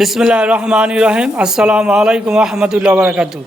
বিসমুল্লাহ রহমান রহিম। আসসালামু আলাইকুম রহমতুল্লাহ বারাকাতু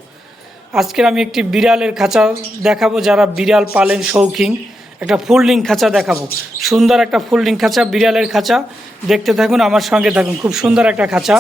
আজকের আমি একটি বিড়ালের খাঁচা দেখাবো, যারা বিড়াল পালেন শৌখিন। একটা ফোল্ডিং খাঁচা দেখাবো। সুন্দর একটা ফোল্ডিং খাঁচা, বিড়ালের খাঁচা। দেখতে থাকুন, আমার সঙ্গে থাকুন। খুব সুন্দর একটা খাঁচা।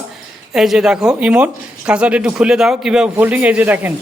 এই যে দেখো, ইমন, খাঁচাটা একটু খুলে দাও। কীভাবে ফোল্ডিং? এই যে দেখেন,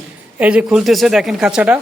এই যে খুলতেছে, দেখেন খাঁচাটা।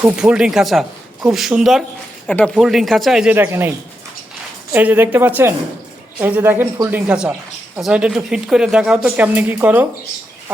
খুব ফোল্ডিং খাঁচা, খুব সুন্দর একটা ফোল্ডিং খাঁচা। এই যে দেখেন, এই এই যে দেখতে পাচ্ছেন? এই যে দেখেন, ফোল্ডিং খাঁচা। আচ্ছা এটা একটু ফিট করে দেখাও তো কেমনি কী করো।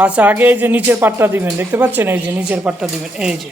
আচ্ছা আগে এই যে নিচের পাটটা দিবেন, দেখতে পাচ্ছেন? এই যে নিচের পাটটা দিবেন, এই যে,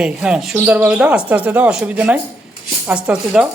এই হ্যাঁ সুন্দরভাবে দাও, আস্তে আস্তে দাও, অসুবিধা নাই, আস্তে আস্তে দাও,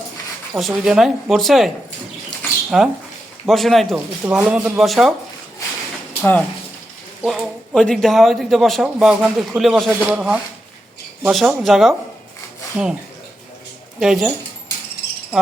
অসুবিধা নাই বসছে হ্যাঁ বসে নাই তো, একটু ভালো মতন বসাও হ্যাঁ ওই দিক দিয়ে হ্যাঁ ওই দিক দিয়ে বসাও, বা ওখান থেকে খুলে বসাইতে পারো হ্যাঁ বসাও, জাগাও, হুম, এই যে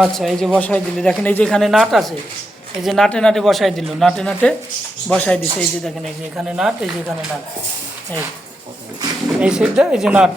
আচ্ছা এই যে বসাই দিলে, দেখেন এই যে এখানে নাট আছে এই যে নাটে নাটে বসাই দিল নাটে নাটে বসাই দিছে এই যে দেখেন এই যে এখানে নাট এই যে এখানে নাট এই এই সাইডটা এই যে নাট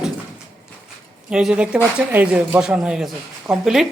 এই যে দেখতে পাচ্ছেন এই যে বসানো হয়ে গেছে কমপ্লিট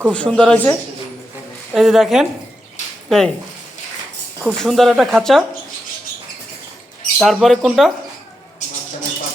খুব সুন্দর হয়েছে এই যে দেখেন এই খুব সুন্দর একটা খাঁচা তারপরে কোনটা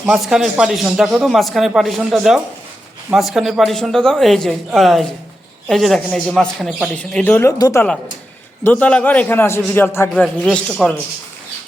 মাঝখানের পার্টিশন দেখো তো মাঝখানের পার্টিশনটা দাও মাঝখানের পার্টিশনটা দাও এই যে এই যে এই যে দেখেন এই যে মাঝখানের পার্টিশন এটা হলো দোতলা দোতলা ঘর, এখানে আসে বিড়াল থাকবে আর কি রেস্ট করবে।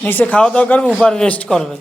নিচে খাওয়া দাওয়া করবে, উপরে রেস্ট করবে।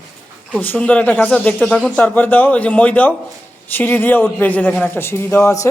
খুব সুন্দর একটা খাঁচা, দেখতে থাকুন। তারপরে দাও, এই যে মই দাও, সিঁড়ি দিয়ে উঠবে, এই যে দেখেন একটা সিঁড়ি দেওয়া আছে।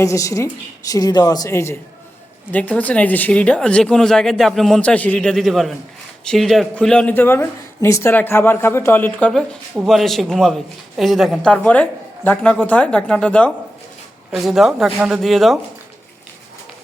এই যে সিঁড়ি সিঁড়ি দেওয়া আছে, এই যে। দেখতে পাচ্ছেন, এই যে সিঁড়িটা যে কোনো জায়গায় দিয়ে আপনি মন চায় সিঁড়িটা দিতে পারবেন। সিঁড়িটা খুলেও নিতে পারবেন নিচতলায় খাবার খাবে টয়লেট করবে, উপরে এসে ঘুমাবে। এই যে দেখেন, তারপরে ঢাকনা কোথায়? ঢাকনাটা দাও, এই যে দাও, ঢাকনাটা দিয়ে দাও।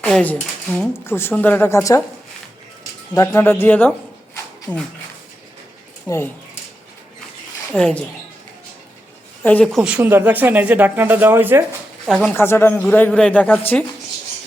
এই যে, হুম, খুব সুন্দর একটা খাঁচা। ঢাকনাটা দিয়ে দাও। হুম, এই এই যে এই যে খুব সুন্দর। দেখছেন, এই যে ঢাকনাটা দেওয়া হয়েছে। এখন খাঁচাটা আমি ঘুরাই ঘুরাই দেখাচ্ছি।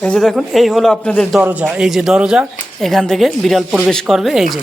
এই যে দেখুন, এই হলো আপনাদের দরজা। এই যে দরজা, এখান থেকে বিড়াল প্রবেশ করবে। এই যে,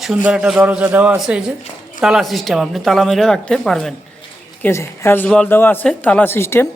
সুন্দর একটা দরজা দেওয়া আছে। এই যে, তালা সিস্টেম। আপনি তালা মেরে রাখতে পারবেন। ঠিক হ্যাজ বল দেওয়া আছে। তালা সিস্টেম,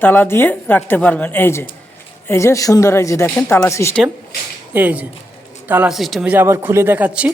তালা দিয়ে রাখতে পারবেন। এই যে এই যে সুন্দর, এই যে দেখেন তালা সিস্টেম, এই যে তালা সিস্টেম, এই যে আবার খুলে দেখাচ্ছি,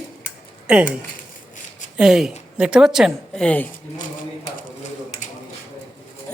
এই এই, দেখতে পাচ্ছেন? এই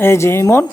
এই যে ইমন,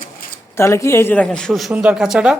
তাহলে কি এই যে দেখেন সুন্দর খাঁচাটা,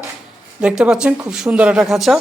দেখতে পাচ্ছেন? খুব সুন্দর একটা খাঁচা,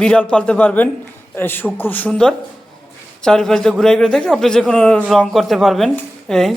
বিড়াল পালতে পারবেন এই সু খুব সুন্দর। চারিপাশ ঘুরাই ঘুরে দেখে আপনি যে কোনো রং করতে পারবেন, এই,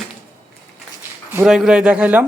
ঘুরাই ঘুরাই দেখাইলাম।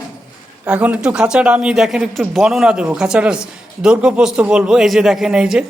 এখন একটু খাঁচাটা আমি দেখেন একটু বর্ণনা দেবো, খাঁচাটার দৈর্ঘ্য প্রস্থ বলব, এই যে দেখেন, এই যে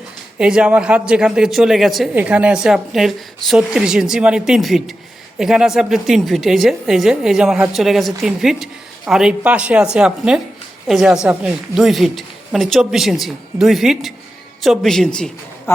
এই যে আমার হাত যেখান থেকে চলে গেছে, এখানে আছে আপনার ছত্রিশ ইঞ্চি মানে তিন ফিট। এখানে আছে আপনার তিন ফিট, এই যে এই যে এই যে আমার হাত চলে গেছে তিন ফিট, আর এই পাশে আছে আপনার, এই যে আছে আপনার দুই ফিট মানে চব্বিশ ইঞ্চি, দুই ফিট, চব্বিশ ইঞ্চি।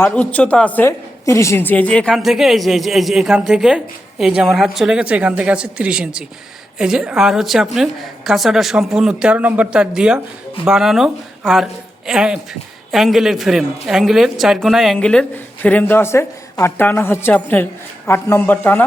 আর উচ্চতা আছে তিরিশ ইঞ্চি, এই যে এখান থেকে, এই যে এই যে এখান থেকে, এই যে আমার হাত চলে গেছে, এখান থেকে আছে তিরিশ ইঞ্চি। এই যে, আর হচ্ছে আপনার কাঁচাটা সম্পূর্ণ তেরো নম্বর তার দিয়া বানানো, আর অ্যাঙ্গেলের ফ্রেম। অ্যাঙ্গেলের, চার কোনায় অ্যাঙ্গেলের ফ্রেম দেওয়া আছে। আর টানা হচ্ছে আপনার আট নম্বর টানা।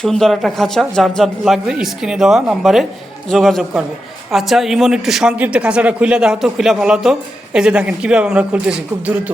সুন্দর একটা খাঁচা, যার যার লাগবে স্ক্রিনে দেওয়া নাম্বারে যোগাযোগ করবে। আচ্ছা ইমন, একটু সংক্ষিপ্ত খাঁচাটা খুলে দেওয়া হতো খুলে ফেলাতো এই যে দেখেন, কীভাবে আমরা খুলতেছি, খুব দ্রুত।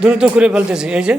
দ্রুত খুলে ফেলতেছি, এই যে।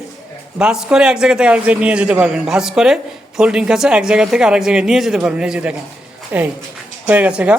ভাস করে এক জায়গা থেকে আরেক জায়গায় নিয়ে যেতে পারবেন। ভাস করে ফোল্ডিং খাঁচা এক জায়গা থেকে আরেক জায়গায় নিয়ে যেতে পারবেন। এই যে দেখেন, এই, হয়ে গেছে গা।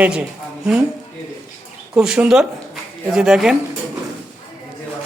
এই যে, হুম? খুব সুন্দর। এই যে দেখেন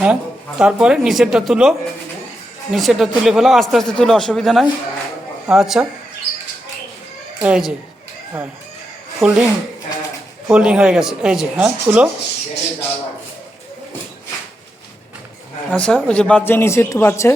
হ্যাঁ তারপরে নিচেরটা তুলো, নিচেরটা তুলে ফেলো, আস্তে আস্তে তুলে, অসুবিধা নাই। আচ্ছা এই যে হ্যাঁ ফোল্ডিং ফোল্ডিং হয়ে গেছে, এই যে হ্যাঁ তুলো। আচ্ছা ওই যে বাচ্চা নিচে একটু বাচ্চা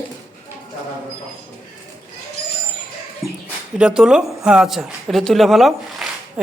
এটা তোলো হ্যাঁ আচ্ছা এটা তুলে ফেলাও।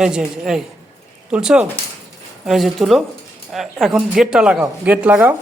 এই যে, এই, তুলছো? এই যে, তুলো। এখন গেটটা লাগাও গেট লাগাও।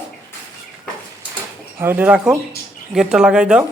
এটা রাখো গেটটা লাগাই দাও।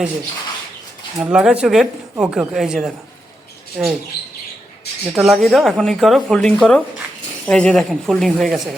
এই যে হ্যাঁ, লাগাইছো গেট? ওকে ওকে এই যে দেখো এই গেটটা লাগিয়ে দাও এখন ই করো ফোল্ডিং করো। এই যে দেখেন ফোল্ডিং হয়ে গেছে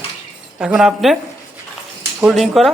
এখন আপনি ফোল্ডিং করা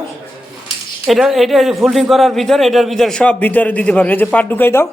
এটা এটা এই যে ফোল্ডিং করার ভিতরে এটার ভিতরে সব ভিতরে দিতে পারবে। এই যে পাট ঢুকাই দাও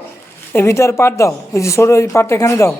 এই ভিতরে পাট দাও ওই যে ছোটো এই পাটটা এখানে দাও।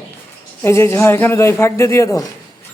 এই যে হ্যাঁ এখানে দাও এই ফাঁক দিয়ে দিয়ে দাও।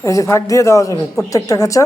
এই যে ফাঁক দিয়ে দেওয়া যাবে, প্রত্যেকটা খাঁচা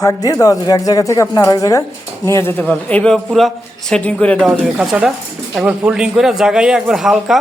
ফাঁক দিয়ে দেওয়া যাবে। এক জায়গা থেকে আপনি আরেক জায়গায় নিয়ে যেতে পারবেন। এইভাবে পুরো সেটিং করে দেওয়া যাবে খাঁচাটা। একবার ফোল্ডিং করে জায়গায় একবার হালকা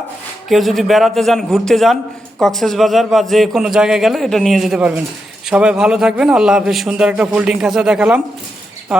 কেউ যদি বেড়াতে যান, ঘুরতে যান, কক্সেস বাজার বা যে কোনো জায়গায় গেলে এটা নিয়ে যেতে পারবেন। সবাই ভালো থাকবেন। আল্লাহ হাফিজ। সুন্দর একটা ফোল্ডিং খাঁচা দেখালাম।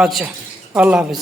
আচ্ছা আল্লাহ হাফিজ।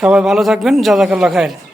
সবাই ভালো থাকবেন। জাজাকাল্লা খায়ের